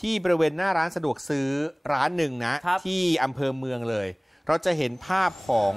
ที่บริเวณหน้าร้านสะดวกซื้อร้านหนึ่งนะครับที่อำเภอเมืองเลย เราจะเห็นภาพของ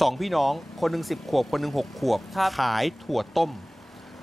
สองพี่น้องคนหนึ่งสิบขวบ คนหนึ่งหกขวบครับขายถั่วต้ม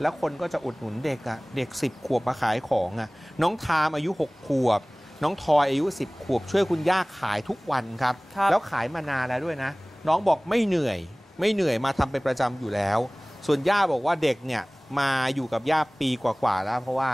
แล้วคนก็จะอุดหนุนเด็กอะเด็ก10ขวบมาขายของอะน้องทามอายุ6ขวบ น้องทอยอายุ10ขวบ ช่วยคุณย่าขายทุกวันครับครับแล้วขายมานานแล้วด้วยนะ น้องบอกไม่เหนื่อย ไม่เหนื่อยมาทำเป็นประจำอยู่แล้ว ส่วนย่าบอกว่าเด็กเนี่ยมาอยู่กับย่าปีกว่าๆแล้ว เพราะว่า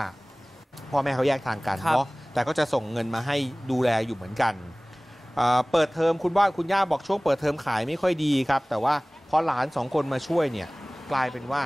พ่อแม่เขาแยกทางกันครับ เนาะแต่ก็จะส่งเงินมาให้ดูแลอยู่เหมือนกันเอ่อเปิดเทอมคุณว่าคุณย่าบอกช่วงเปิดเทอมขายไม่ค่อยดีครับ แต่ว่าพอหลานสองคนมาช่วยเนี่ยกลายเป็นว่า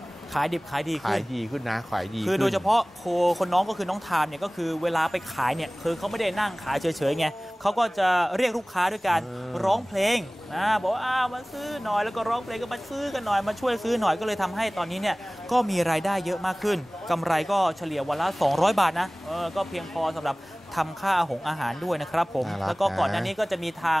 ขายดิบขายดีขาขึ้ยนดีขึ้นนะขายดีคือขึ้นโดยเฉพาะโคคนน้องก็คือน้องทามเนี่ยก็คือเวลาไปขายเนี่ยคือเขาไม่ได้นั่งขายเฉยๆไงเขาก็จะเรียกลูกค้าด้วยการเออร้องเพลงนะบอกว่าอ้าวมาซื้อหน่อยแล้วก็ร้องเพลงก็มาซื้อกันหน่อยมาช่วยซื้อหน่อยก็เลยทำให้ตอนนี้เนี่ยก็มีรายได้เยอะมากขึ้นกำไรก็เฉลี่ยวันละ 200 บาทนะเออก็เพียงพอสำหรับทำค่าอาหงอาหารด้วยนะครับผม น่ารักแล้วก็ก่อนหน้านะ นี้ก็จะมีทาง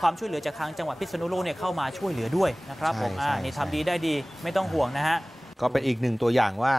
ความช่วยเหลือจากทางจังหวัดพิษณุโลกเนี่ยเข้ามาช่วยเหลือด้วยนะครับผมใช่อ่าใช่นี่ใช่ ทำดีได้ดีไม่ต้องห่วงนะฮะ ก็เป็นอีกหนึ่งตัวอย่างว่า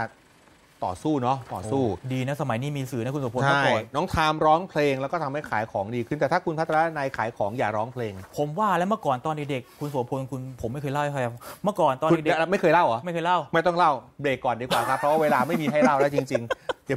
ต่อสู้เนาะต่อสู้ ดีนะสมัยนี้มีสื่อนะคุณสุพลใช่เมื่อก่อนน้องทามร้องเพลงแล้วก็ทำให้ขายของดีขึ้นแต่ถ้าคุณพัฒนายขายของอย่าร้องเพลง ผมว่าแล้วเมื่อก่อนตอนเด็กๆคุณโสพลคุณผมไม่เคยเล่าให้ใครฟังเมื่อก่อนตอนคุณเด็กไม่เคยเล่าเหรอๆไม่เคยเล่า ไม่ต้องเล่าเบรกก่อนดีกว่าครับเพราะว่าเวลาไม่มีให้เล่าแล้วจริงๆ